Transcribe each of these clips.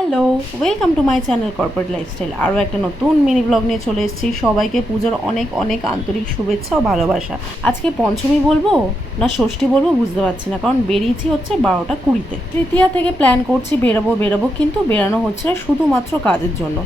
Hello welcome to my channel corporate lifestyle আরও একটা নতুন মিনি ব্লগ নিয়ে চলে এসেছি। সবাইকে পুজোর অনেক অনেক আন্তরিক শুভেচ্ছা ও ভালোবাসা। আজকে পঞ্চমী বলব না ষষ্ঠী বলব বুঝতে পারছি না, কারণ বেরিয়েছি হচ্ছে বারোটা কুড়িতে। তৃতীয়া থেকে প্ল্যান করছি বেরোবো বেরোবো, কিন্তু বেরানো হচ্ছে না শুধুমাত্র কাজের জন্য।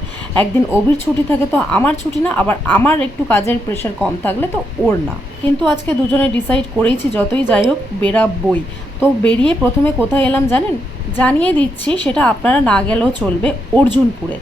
একদিন অবির ছুটি থাকে তো আমার ছুটি না, আবার আমার একটু কাজের প্রেশার কম থাকলে তো ওর না। কিন্তু আজকে দুজনে ডিসাইড করেইছি, যতই যাই হোক বেরাবই তো বেরিয়ে প্রথমে কোথায় এলাম জানেন? জানিয়ে দিচ্ছি, সেটা আপনারা না গেলেও চলবে অর্জুনপুরে।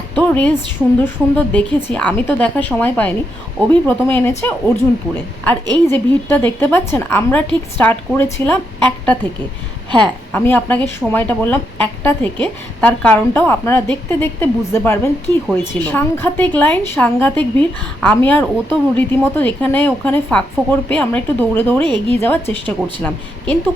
এত রিলস সুন্দর সুন্দর দেখেছি, আমি তো দেখার সময় পাইনি। অভি প্রথমে এনেছে অর্জুনপুরে। আর এই যে ভিড়টা দেখতে পাচ্ছেন, আমরা ঠিক স্টার্ট করেছিলাম একটা থেকে। হ্যাঁ আমি আপনাকে সময়টা বললাম একটা থেকে। তার কারণটাও আপনারা দেখতে দেখতে বুঝতে পারবেন কি হয়েছিল। সাংঘাতিক লাইন, সাংঘাতিক ভিড়। আমি আর ও তো রীতিমতো এখানে, ওখানে ফাঁক ফোকর পেয়ে আমরা একটু দৌড়ে দৌড়ে এগিয়ে যাওয়ার চেষ্টা করছিলাম। কিন্তু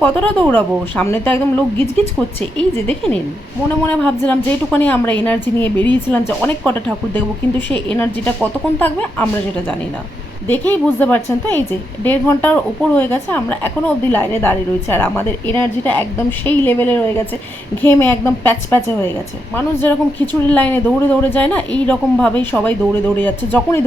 কতটা দৌড়াবো? সামনে তো একদম লোক গিজগিজ করছে। এই যে দেখে নিন। মনে মনে ভাবছিলাম যেটুকুনি আমরা এনার্জি নিয়ে বেরিয়েছিলাম যে অনেক কটা ঠাকুর দেখব, কিন্তু সেই এনার্জিটা কতক্ষণ থাকবে আমরা সেটা জানি না। দেখেই বুঝতে পারছেন তো? এই যে, দেড় ঘণ্টার ওপর হয়ে গেছে, আমরা এখনও অবধি লাইনে দাঁড়িয়ে রয়েছে। আর আমাদের এনার্জিটা একদম সেই লেভেলে রয়ে গেছে, ঘেমে একদম প্যাচ প্যাচে হয়ে গেছে। মানুষ যেরকম খিচুড়ির লাইনে দৌড়ে দৌড়ে যায় না, এই রকমভাবেই সবাই দৌড়ে দৌড়ে যাচ্ছে, যখনই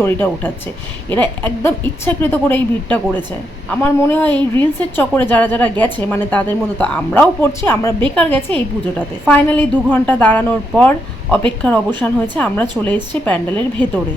দড়িটা উঠাচ্ছে। এরা একদম ইচ্ছাকৃত করে এই ভিড়টা করেছে। আমার মনে হয় এই রিলসের চক্করে যারা যারা গেছে মানে তাদের মধ্যে তো আমরাও পড়ছি, আমরা বেকার গেছি এই পুজোটাতে। ফাইনালি দু ঘণ্টা দাঁড়ানোর পর অপেক্ষার অবসান হয়েছে, আমরা চলে এসেছি প্যান্ডেলের ভেতরে।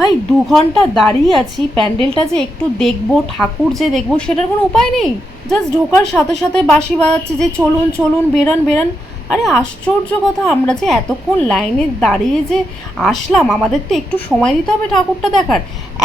ভাই, দু ঘণ্টা দাঁড়িয়ে আছি, প্যান্ডেলটা যে একটু দেখব, ঠাকুর যে দেখব, সেটার কোনো উপায় নেই। জাস্ট ঢোকার সাথে সাথে বাসি বাজাচ্ছে যে চলুন চলুন, বেরান বেরান। আরে আশ্চর্য কথা, আমরা যে এতক্ষণ লাইনে দাঁড়িয়ে যে আসলাম, আমাদের তো একটু সময় দিতে হবে ঠাকুরটা দেখার।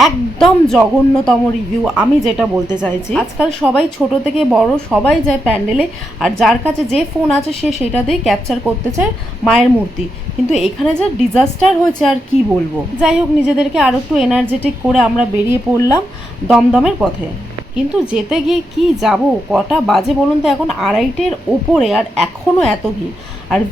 একদম জঘন্যতম রিভিউ আমি যেটা বলতে চাইছি। আজকাল সবাই ছোট থেকে বড়, সবাই যায় প্যান্ডেলে, আর যার কাছে যে ফোন আছে, সে সেটা দিয়ে ক্যাপচার করতে চায় মায়ের মূর্তি। কিন্তু এখানে যা ডিজাস্টার হয়েছে, আর কি বলব? যাই হোক, নিজেদেরকে আরও একটু এনার্জেটিক করে আমরা বেরিয়ে পড়লাম দমদমের পথে। কিন্তু যেতে গিয়ে কি যাব? কটা বাজে বলুন তো এখন? আড়াইটের ওপরে আর এখনও এত ভিড়। আর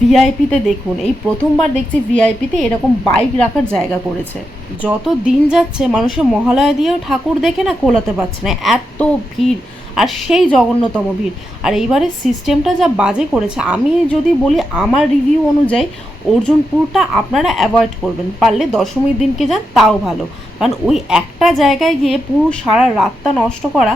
ভিআইপিতে দেখুন, এই প্রথমবার দেখছি ভিআইপিতে এরকম বাইক রাখার জায়গা করেছে। যত দিন যাচ্ছে, মানুষের মহালয়া দিয়েও ঠাকুর দেখে না কোলাতে পারছে না। এত ভিড়। আর সেই জঘন্যতম ভিড়। আর এইবারের সিস্টেমটা যা বাজে করেছে, আমি যদি বলি আমার রিভিউ অনুযায়ী অর্জুনপুরটা আপনারা অ্যাভয়েড করবেন। পারলে দশমীর দিনকে যান, তাও ভালো। কারণ ওই একটা জায়গায় গিয়ে পুরো সারা রাতটা নষ্ট করা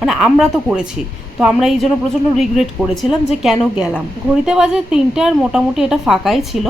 মানে আমরা তো করেছি। তো আমরা এই জন্য প্রচণ্ড রিগ্রেট করেছিলাম যে কেন গেলাম। ঘড়িতে বাজে তিনটে আর মোটামুটি এটা ফাঁকাই ছিল।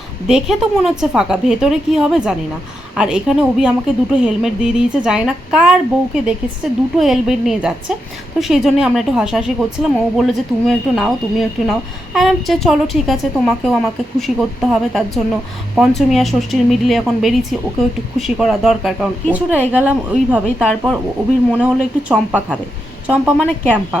দেখে তো মনে হচ্ছে ফাঁকা, ভেতরে কি হবে জানি না। আর এখানে অভি আমাকে দুটো হেলমেট দিয়ে দিয়েছে, জানি না কার বউকে দেখেছে দুটো হেলমেট নিয়ে যাচ্ছে। তো সেই জন্য আমরা একটু হাসাহাসি করছিলাম, ও বলল যে তুমিও একটু নাও, তুমিও একটু নাও। আর যে চলো ঠিক আছে, তোমাকেও আমাকে খুশি করতে হবে, তার জন্য পঞ্চমী আর ষষ্ঠীর মিডলে এখন বেরিয়েছি, ওকেও একটু খুশি করা দরকার। কারণ কিছুটা এগালাম ওইভাবেই, তারপর অভির মনে হলো একটু চম্পা খাবে। চম্পা মানে ক্যাম্পা।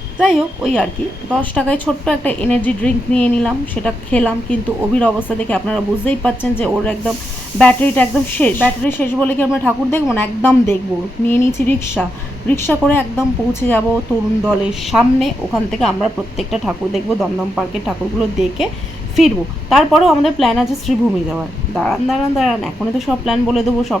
যাই হোক, ওই আর কি। দশ টাকায় ছোট্ট একটা এনার্জি ড্রিঙ্ক নিয়ে নিলাম, সেটা খেলাম, কিন্তু অভির অবস্থা দেখে আপনারা বুঝতেই পাচ্ছেন যে ওর একদম ব্যাটারিটা একদম শেষ। ব্যাটারি শেষ বলে কি আমরা ঠাকুর দেখব না? একদম দেখব। নিয়ে নিয়েছি রিক্সা। রিক্সা করে একদম পৌঁছে যাব তরুণ দলের সামনে। ওখান থেকে আমরা প্রত্যেকটা ঠাকুর দেখব, দমদম পার্কের ঠাকুরগুলো দেখে ফিরবো। তারপরেও আমাদের প্ল্যান আছে শ্রীভূমি যাওয়ার। দাঁড়ান দাঁড়ান দাঁড়ান। এখনই তো সব প্ল্যান বলে দেবো। সব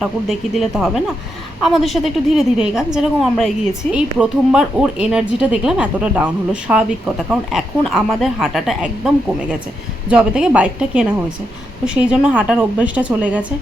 ঠাকুর দেখিয়ে দিলে তো হবে না। আমাদের সাথে একটু ধীরে ধীরে এগান যেরকম আমরা এগিয়েছি। এই প্রথমবার ওর এনার্জিটা দেখলাম, এতটা ডাউন হলো, স্বাভাবিক কথা, কারণ এখন আমাদের হাঁটাটা একদম কমে গেছে, যবে থেকে বাইকটা কেনা হয়েছে। তো সেই জন্য হাঁটার অভ্যেসটা চলে গেছে।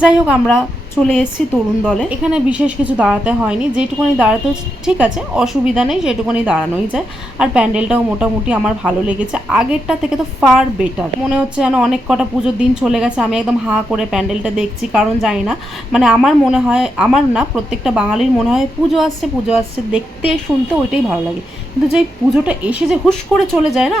যাই হোক, আমরা চলে এসেছি তরুণ দলে। এখানে বিশেষ কিছু দাঁড়াতে হয়নি। যেটুকুনি দাঁড়াতে ঠিক আছে, অসুবিধা নেই, সেটুকুনি দাঁড়ানোই যায়। আর প্যান্ডেলটাও মোটামুটি আমার ভালো লেগেছে। আগেরটা থেকে তো ফার বেটার মনে হচ্ছে যেন অনেক কটা পুজোর দিন চলে গেছে, আমি একদম হাঁ করে প্যান্ডেলটা দেখছি, কারণ জানি না। মানে আমার মনে হয়, আমার না, প্রত্যেকটা বাঙালির মনে হয় পুজো আসছে পুজো আসছে, দেখতে, শুনতে ওইটাই ভালো লাগে। কিন্তু যে পুজোটা এসে যে হুশ করে চলে যায় না,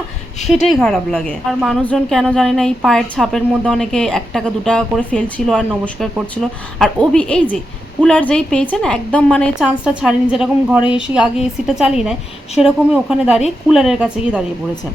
সেটাই খারাপ লাগে। আর মানুষজন কেন জানি না, এই পায়ের ছাপের মধ্যে অনেকে এক টাকা, দু টাকা করে ফেলছিল আর নমস্কার করছিল। আর ওবি এই যে কুলার যেই পেয়েছে না একদম মানে চান্সটা ছাড়িনি যেরকম ঘরে এসে আগে এসিটা চালিয়ে নেয় সেরকমই ওখানে দাঁড়িয়ে কুলারের কাছে গিয়ে দাঁড়িয়ে পড়েছে।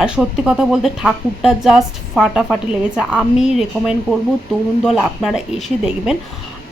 আর সত্যি কথা বলতে ঠাকুরটা জাস্ট ফাটাফাটি লেগেছে। আমি রেকমেন্ড করব তরুণ দল আপনারা এসে দেখবেন।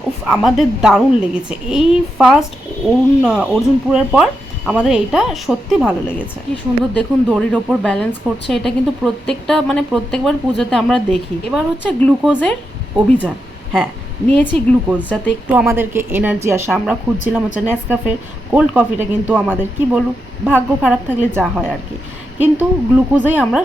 উফ আমাদের দারুণ লেগেছে। এই ফার্স্ট অরুণ অর্জুনপুরের পর আমাদের এইটা সত্যি ভালো লেগেছে। কি সুন্দর দেখুন দড়ির ওপর ব্যালেন্স করছে। এটা কিন্তু প্রত্যেকটা মানে প্রত্যেকবার পুজোতে আমরা দেখি। এবার হচ্ছে গ্লুকোজের অভিযান। হ্যাঁ। নিয়েছি গ্লুকোজ যাতে একটু আমাদেরকে এনার্জি আসে। আমরা খুঁজছিলাম হচ্ছে ন্যাসকাফের কোল্ড কফিটা কিন্তু আমাদের, কি বলুক ভাগ্য খারাপ থাকলে যা হয় আর কি। কিন্তু গ্লুকোজেই আমরা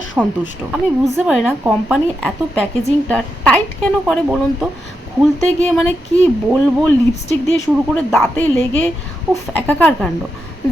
সন্তুষ্ট। আমি বুঝতে পারি না কোম্পানি এত প্যাকেজিংটা টাইট কেন করে বলুন তো? খুলতে গিয়ে মানে কি বলব লিপস্টিক দিয়ে শুরু করে দাঁতে লেগে, উফ, একাকার কাণ্ড।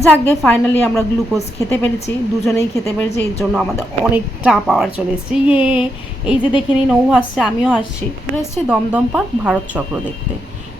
যাকগে ফাইনালি আমরা গ্লুকোজ খেতে পেরেছি। দুজনেই খেতে পেরেছি, এর জন্য আমাদের অনেকটা পাওয়ার চলে এসেছে। ইয়ে এই যে দেখে নিন ও হাসছে আমিও হাসছি চলে এসেছি দমদম পার্ক, ভারত চক্র দেখতে।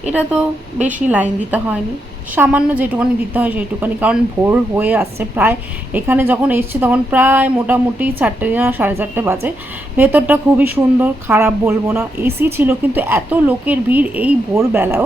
এটা তো বেশি লাইন দিতে হয়নি। সামান্য যেটুকুনি দিতে হয় সেইটুকানি, কারণ ভোর হয়ে আসছে প্রায়। এখানে যখন এসছি তখন প্রায় মোটামুটি চারটে না, সাড়ে চারটে বাজে। ভেতরটা খুবই সুন্দর, খারাপ বলব না। এসি ছিল, কিন্তু এত লোকের ভিড় এই ভোরবেলাও।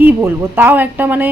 কি বলব? তাও একটা মানে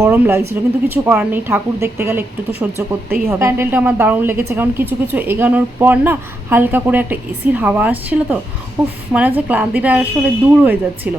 গরম লাগছিল, কিন্তু কিছু করার নেই। ঠাকুর দেখতে গেলে একটু তো সহ্য করতেই হবে। প্যান্ডেলটা আমার দারুণ লেগেছে, কারণ কিছু কিছু এগানোর পর না হালকা করে একটা এসির হাওয়া আসছিল তো, উফ মানে যে ক্লান্তিটা আসলে দূর হয়ে যাচ্ছিল।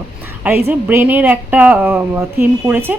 আর এই যে ব্রেনের একটা থিম করেছে,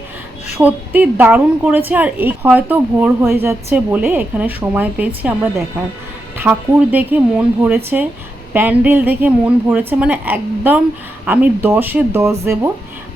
সত্যি দারুণ করেছে। আর এই হয়তো ভোর হয়ে যাচ্ছে বলে এখানে সময় পেয়েছি আমরা দেখার। ঠাকুর দেখে মন ভরেছে, প্যান্ডেল দেখে মন ভরেছে মানে একদম আমি দশে দশ দেবো।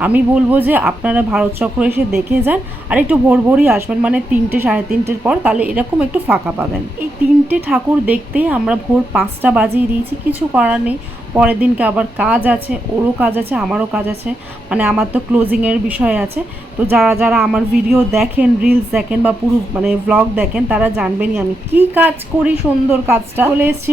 আমি বলব যে আপনারা ভারত চক্র এসে দেখে যান, আর একটু ভোর ভোরই আসবেন মানে তিনটে, সাড়ে তিনটের পর, তাহলে এরকম একটু ফাঁকা পাবেন। এই তিনটে ঠাকুর দেখতে আমরা ভোর পাঁচটা বাজিয়ে দিয়েছি, কিছু করার নেই। পরের দিনকে আবার কাজ আছে, ওরও কাজ আছে, আমারও কাজ আছে মানে আমার তো ক্লোজিংয়ের বিষয় আছে। তো যারা যারা আমার ভিডিও দেখেন রিলস দেখেন বা পুরো মানে ভ্লগ দেখেন, তারা জানবেনই আমি কি কাজ করি সুন্দর কাজটা। চলে এসেছি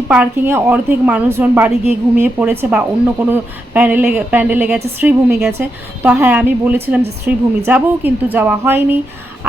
পার্কিংয়ে অর্ধেক মানুষজন বাড়ি গিয়ে ঘুমিয়ে পড়েছে বা অন্য কোনো প্যান্ডেলে প্যান্ডেলে গেছে, শ্রীভূমি গেছে। তো হ্যাঁ আমি বলেছিলাম যে শ্রীভূমি যাব, কিন্তু যাওয়া হয়নি।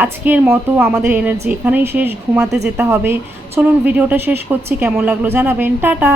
আজকের মতো আমাদের এনার্জি এখানেই শেষ, ঘুমাতে যেতে হবে। চলুন ভিডিওটা শেষ করছি। কেমন লাগল জানাবেন। টাটা!